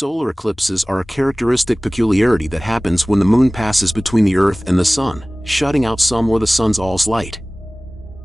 Solar eclipses are a characteristic peculiarity that happens when the moon passes between the Earth and the Sun, shutting out some or the Sun's all's light.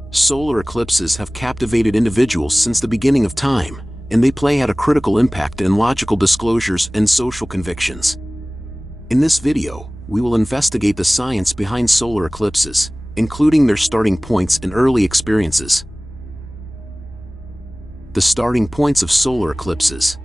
Solar eclipses have captivated individuals since the beginning of time, and they play out a critical impact in logical disclosures and social convictions. In this video, we will investigate the science behind solar eclipses, including their starting points and early experiences. The starting points of solar eclipses.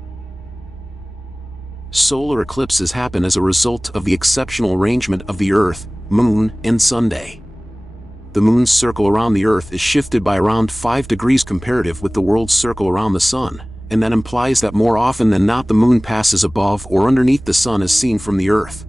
Solar eclipses happen as a result of the exceptional arrangement of the Earth, Moon, and Sun day. The Moon's circle around the Earth is shifted by around 5 degrees comparative with the world's circle around the Sun, and that implies that more often than not the Moon passes above or underneath the Sun as seen from the Earth.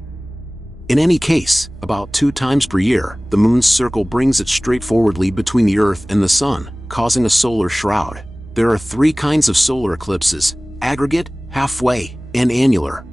In any case, about two times per year, the Moon's circle brings it straightforwardly between the Earth and the Sun, causing a solar shroud. There are three kinds of solar eclipses, aggregate, halfway, and annular.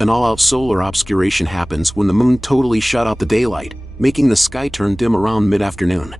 An all-out solar obscuration happens when the moon totally shut out the daylight, making the sky turn dim around mid-afternoon.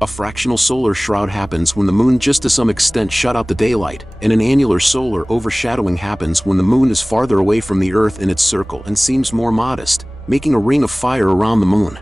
A fractional solar shroud happens when the moon just to some extent shut out the daylight, and an annular solar overshadowing happens when the moon is farther away from the Earth in its circle and seems more modest, making a ring of fire around the moon.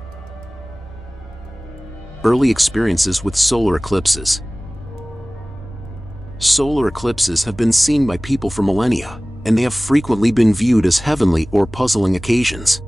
Early experiences with solar eclipses Solar eclipses have been seen by people for millennia, and they have frequently been viewed as heavenly or puzzling occasions.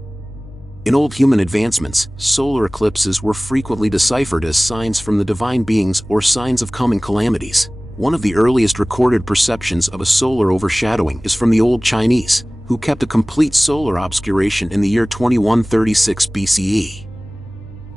In old human advancements, solar eclipses were frequently deciphered as signs from the divine beings or signs of coming calamities. One of the earliest recorded perceptions of a solar overshadowing is from the old Chinese, who kept a complete solar obscuration in the year 2136 BCE.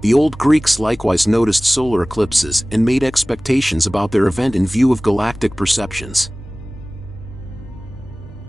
The old Greeks likewise noticed solar eclipses and made expectations about their event in view of galactic perceptions.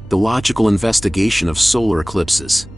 The logical investigation of solar eclipses.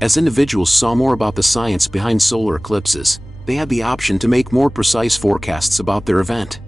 As individuals saw more about the science behind solar eclipses, they had the option to make more precise forecasts about their event.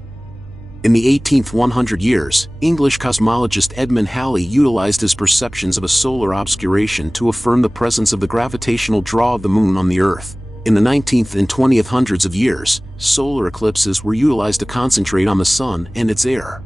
In the 18th 100 years, English cosmologist Edmund Halley utilized his perceptions of a solar obscuration to affirm the presence of the gravitational draw of the moon on the Earth. In the 19th and 20th hundreds of years, solar eclipses were utilized to concentrate on the sun and its air.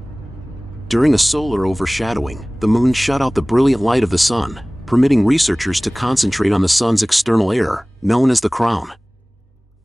During a solar overshadowing, the moon shut out the brilliant light of the sun, permitting researchers to concentrate on the sun's external air, known as the crown.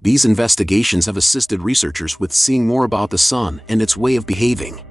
These investigations have assisted researchers with seeing more about the sun and its way of behaving.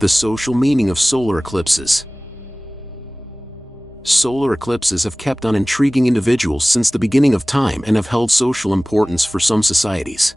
The social meaning of solar eclipses. Solar eclipses have kept on intriguing individuals since the beginning of time and have held social importance for some societies.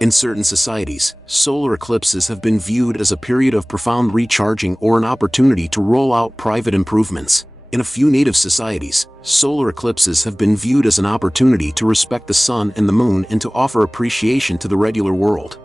In certain societies, solar eclipses have been viewed as a period of profound recharging or an opportunity to roll out private improvements. In a few native societies, solar eclipses have been viewed as an opportunity to respect the sun and the moon and to offer appreciation to the regular world.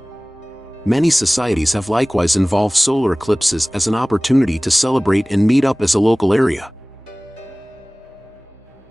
Many societies have likewise involved solar eclipses as an opportunity to celebrate and meet up as a local area.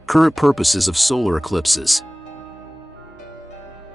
Current purposes of solar eclipses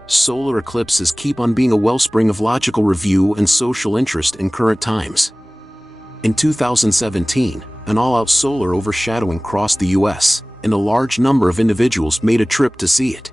Solar eclipses keep on being a wellspring of logical review and social interest in current times. In 2017, an all-out solar overshadowing crossed the US, and a large number of individuals made a trip to see it.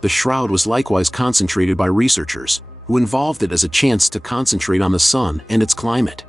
The shroud was likewise concentrated by researchers, who involved it as a chance to concentrate on the sun and its climate.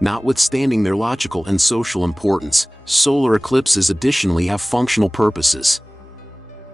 Notwithstanding their logical and social importance, solar eclipses additionally have functional purposes.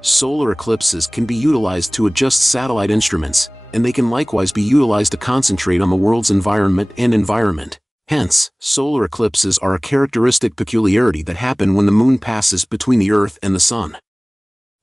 Solar eclipses can be utilized to adjust satellite instruments, and they can likewise be utilized to concentrate on the world's environment and environment. Hence, solar eclipses are a characteristic peculiarity that happen when the moon passes between the Earth and the Sun.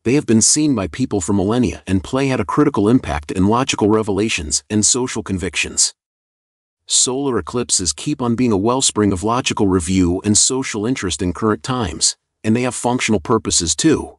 They have been seen by people for millennia and play had a critical impact in logical revelations and social convictions. Solar eclipses keep on being a wellspring of logical review and social interest in current times, and they have functional purposes too.